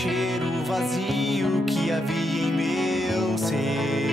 Cheiro o vazio que havia em meu ser.